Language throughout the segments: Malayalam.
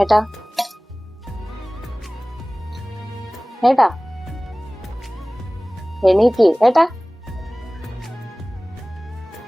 ഏട്ടാ? ഏട്ടാ? എണീക്ക് ഏട്ടാ?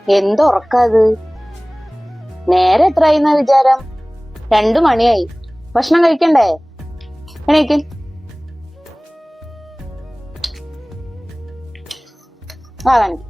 എന്തുറക്കാത്? നേരെ എത്രയായിന്ന വിചാരം? രണ്ടു മണിയായി. ഭക്ഷണം കഴിക്കണ്ടേ? എണീക്ക്. ആ കാണിക്ക്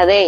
അതെ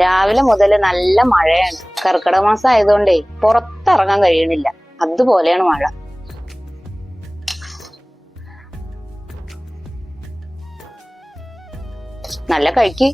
രാവിലെ മുതൽ നല്ല മഴയാണ്. കർക്കിടക മാസം ആയതുകൊണ്ടേ പുറത്തിറങ്ങാൻ കഴിയണില്ല. അതുപോലെയാണ് മഴ. നല്ല കഴിക്ക്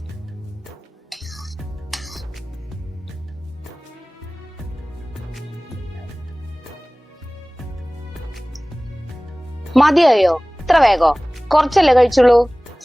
മതിയായോ? ഇത്ര വേഗോ? കുറച്ചല്ലേ കഴിച്ചുള്ളൂ.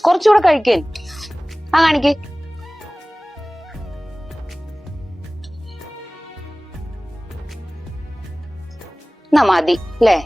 കുറച്ചുകൂടെ കഴിക്കൻ ആ കാണിക്ക്. എന്നാ മതി അല്ലേ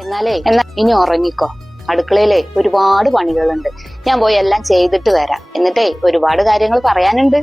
എന്നാലേ എന്നാ ഇനി ഉറങ്ങിക്കോ. അടുക്കളയിലെ ഒരുപാട് പണികളുണ്ട്. ഞാൻ പോയി എല്ലാം ചെയ്തിട്ട് വരാം. എന്നിട്ടേ ഒരുപാട് കാര്യങ്ങൾ പറയാനുണ്ട്.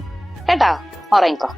കേട്ടാ? ഉറങ്ങിക്കോ.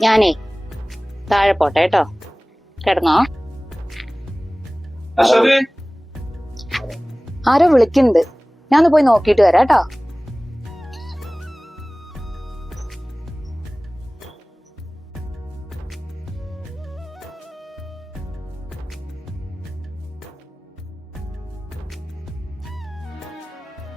ഞാനേ താഴെ പോട്ടെ കേട്ടോ. കിടന്നോ? ആരോ വിളിക്കുന്നുണ്ട്. ഞാനൊന്ന് പോയി നോക്കിട്ട് വരാം കേട്ടോ.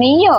നീയോ?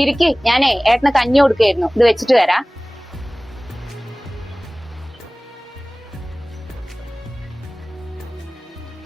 ഇരിക്കി ഞാനേ ഏട്ടന് കഞ്ഞി കൊടുക്കായിരുന്നു ഇത് വെച്ചിട്ട് വരാം.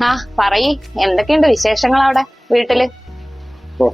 ആ പറയ്. എന്തൊക്കെയുണ്ട് വിശേഷങ്ങൾ അവിടെ വീട്ടിൽ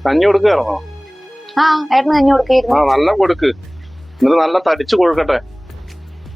കഞ്ഞി കൊടുക്കായിരുന്നോ ആ ഏട്ടന് കഞ്ഞി കൊടുക്കായിരുന്നു. ആ നല്ല കൊടുക്ക്. എന്നിട്ട് നല്ല തടിച്ചു കൊടുക്കട്ടെ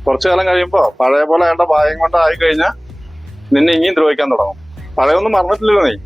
കുറച്ചു കാലം കഴിയുമ്പോ പഴയ പോലെ അയാളുടെ ഭാഗ്യം കൊണ്ടായി ആയി കഴിഞ്ഞാൽ നിന്നെ ഇനിയും ദ്രോഹിക്കാൻ തുടങ്ങും. പഴയൊന്നും മറന്നിട്ടില്ലല്ലോ നീ.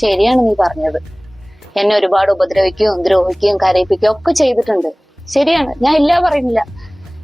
ശരിയാണ് നീ പറഞ്ഞത്. എന്നെ ഒരുപാട് ഉപദ്രവിക്കുകയും ദ്രോഹിക്കുകയും കരയിപ്പിക്കുകയും ഒക്കെ ചെയ്തിട്ടുണ്ട്. ശരിയാണ്. ഞാൻ ഇല്ല പറയുന്നില്ല.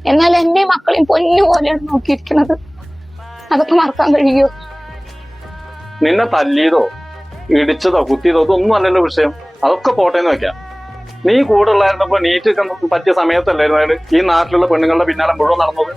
എന്നാൽ എന്റെ മക്കളെയും പൊന്നു പോലെയാണ് നോക്കിയിരിക്കുന്നത്. അതൊക്കെ മറക്കാൻ കഴിയുമോ? നിന്നെ തല്ലിയതോ ഇടിച്ചതോ കുത്തിയതോ ഇതൊന്നും അല്ലല്ലോ വിഷയം. അതൊക്കെ പോട്ടേന്ന് വെക്കാം. നീ കൂടെ ഉള്ളായിരുന്നപ്പോ നീറ്റ് പറ്റിയ സമയത്തല്ലായിരുന്നു ഈ നാട്ടിലുള്ള പെണ്ണുങ്ങളുടെ പിന്നാലെ മുഴുവൻ നടന്നത്?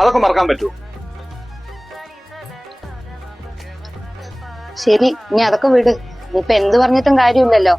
അതൊക്കെ മറക്കാൻ പറ്റുമോ? ശരി നീ അതൊക്കെ വിട്. ഇപ്പൊ എന്ത് പറഞ്ഞിട്ടും കാര്യമില്ലല്ലോ.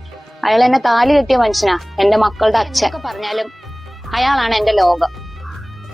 അയാൾ എന്നെ താലി കെട്ടിയ മനുഷ്യനാ. എന്റെ മക്കളുടെ അച്ഛൻ. ഒക്കെ പറഞ്ഞാലും അയാളാണ് എന്റെ ലോകം.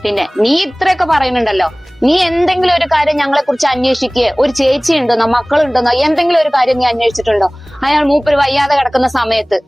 പിന്നെ നീ ഇത്രയൊക്കെ പറയുന്നുണ്ടല്ലോ. നീ എന്തെങ്കിലും ഒരു കാര്യം ഞങ്ങളെ കുറിച്ച് അന്വേഷിക്കുകയോ ഒരു ചേച്ചി ഉണ്ടെന്നോ മക്കളുണ്ടെന്നോ എന്തെങ്കിലും ഒരു കാര്യം നീ അന്വേഷിച്ചിട്ടുണ്ടോ? അയാൾ മൂപ്പര് വയ്യാതെ കിടക്കുന്ന സമയത്ത്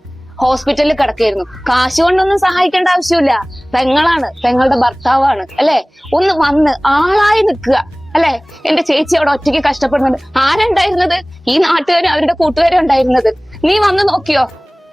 ഹോസ്പിറ്റലിൽ കിടക്കായിരുന്നു കാശ് കൊണ്ടൊന്നും സഹായിക്കേണ്ട ആവശ്യമില്ല. പെങ്ങളാണ് പെങ്ങളുടെ ഭർത്താവാണ് അല്ലെ? ഒന്ന് വന്ന് ആളായി നിൽക്കുക അല്ലെ? എന്റെ ചേച്ചി അവിടെ ഒറ്റയ്ക്ക് കഷ്ടപ്പെടുന്നുണ്ട്. ആരുണ്ടായിരുന്നത്? ഈ നാട്ടുകാരും അവരുടെ കൂട്ടുകാരും ഉണ്ടായിരുന്നത്. നീ വന്ന് നോക്കിയോ?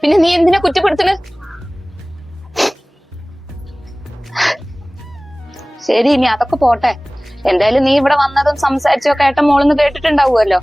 പിന്നെ നീ എന്തിനാ കുറ്റപ്പെടുത്തൽ ശരി ഇനി അതൊക്കെ പോട്ടെ. എന്തായാലും നീ ഇവിടെ വന്നതും സംസാരിച്ചോ കേട്ട മോളൊന്ന് കേട്ടിട്ടുണ്ടാവുമല്ലോ.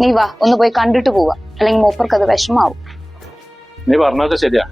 നീ വാ ഒന്ന് പോയി കണ്ടിട്ട് പോവാ. അല്ലെങ്കിൽ മൂപ്പർക്ക് അത് വിഷമാവും. നീ പറഞ്ഞൊക്കെ ശരിയാ.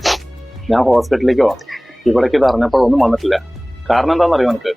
ഞാൻ ഹോസ്പിറ്റലിലേക്ക് ഇവിടേക്ക് ഇത് അറിഞ്ഞപ്പോഴൊന്നും വന്നിട്ടില്ല. കാരണം എന്താണെന്നറിയോ നിനക്ക്?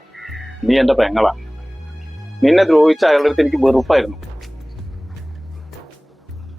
നീ എന്റെ പെങ്ങളാ. നിന്നെ ദ്രോഹിച്ച അയാളുടെ അടുത്ത് എനിക്ക് വെറുപ്പായിരുന്നു.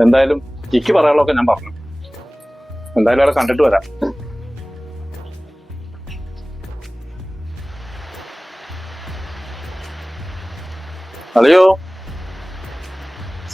എന്തായാലും എനിക്ക് പറയാനുള്ളതൊക്കെ ഞാൻ പറഞ്ഞു. എന്തായാലും അയാളെ കണ്ടിട്ട് വരാം. അളിയോ?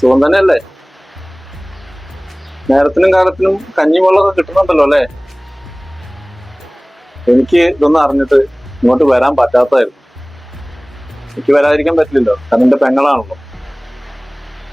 സുഖം തന്നെയല്ലേ? നേരത്തിനും കാലത്തിനും കഞ്ഞിവെള്ളമൊക്കെ കിട്ടുന്നുണ്ടല്ലോ അല്ലേ? എനിക്ക് ഇതൊന്നും അറിഞ്ഞിട്ട് ഇങ്ങോട്ട് വരാൻ പറ്റാത്തായിരുന്നു എനിക്ക് വരാതിരിക്കാൻ പറ്റില്ലല്ലോ. കാരണം എന്റെ പെങ്ങളാണല്ലോ.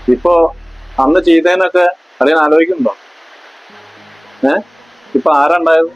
ഇപ്പോ അന്ന് ചെയ്തതിനൊക്കെ അറിയാൻ ആലോചിക്കുന്നുണ്ടോ? ഏ? ഇപ്പൊ ആരുണ്ടായത്?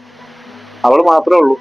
അവൾ മാത്രമേ ഉള്ളൂ.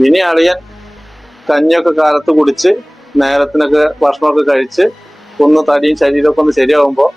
ഇനി അളിയൻ കഞ്ഞിയൊക്കെ കാലത്ത് കുടിച്ച് നേരത്തിനൊക്കെ ഭക്ഷണമൊക്കെ കഴിച്ച് ഒന്ന് തടിയും ശരീരമൊക്കെ ഒന്ന് ശരിയാകുമ്പോൾ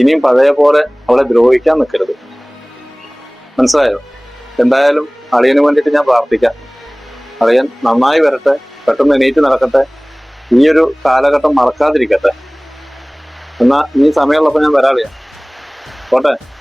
ഇനിയും പഴയ പോലെ അവളെ ദ്രോഹിക്കാൻ നിൽക്കരുത് മനസ്സിലായോ? എന്തായാലും അളിയന് വേണ്ടിയിട്ട് ഞാൻ പ്രാർത്ഥിക്കാം. അളിയൻ നന്നായി വരട്ടെ പെട്ടെന്ന് എണീറ്റ് നടക്കട്ടെ ഈ ഒരു കാലഘട്ടം മറക്കാതിരിക്കട്ടെ. എന്നാ ഇനി സമയമുള്ളപ്പോ ഞാൻ വരാളിയാ. പോട്ടെ?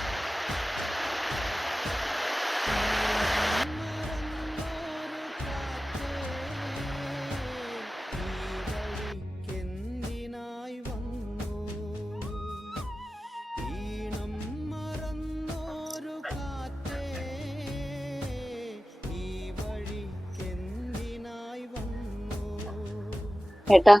ഏട്ടാ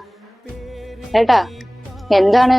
ഏട്ടാ എന്താണ്?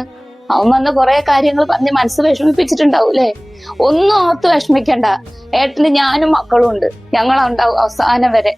അവൻ വന്ന കുറെ കാര്യങ്ങൾ പറഞ്ഞ് മനസ്സ് വിഷമിപ്പിച്ചിട്ടുണ്ടാവൂലേ ഒന്നും ഓർത്ത് വിഷമിക്കണ്ട. ഏട്ടന് ഞാനും മക്കളും ഉണ്ട്. ഞങ്ങൾ ഉണ്ടാവും അവസാനം വരെ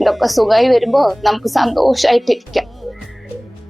ഇതൊക്കെ സുഖമായി വരുമ്പോ നമുക്ക് സന്തോഷായിട്ടിരിക്കാം.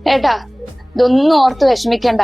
ഏട്ടാ ഇതൊന്നും ഓർത്ത് വിഷമിക്കണ്ട.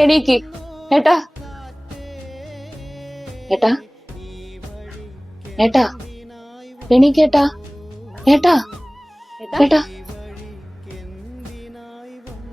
എണീക്ക്. ഏട്ടാ ഏട്ടാ ഏട്ടാ എണീക്കേട്ടാ ഏട്ടാ ഏട്ടാ.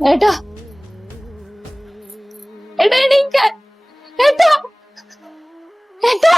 ഏട്ടാ. ഏട്ടാ എണീക്കാൻ ഏട്ടാ ഏട്ടാ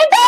ഏട്ടാ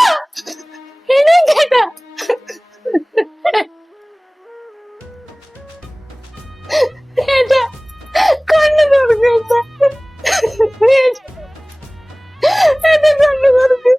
ഏട്ടാ കണ്ണു തുറക്കേട്ടാ ഏട്ടാ കണ്ണു തുറക്ക്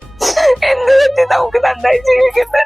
എന്ത് പറ്റി? നമുക്ക് നന്നായി ജീവിക്കട്ടെ.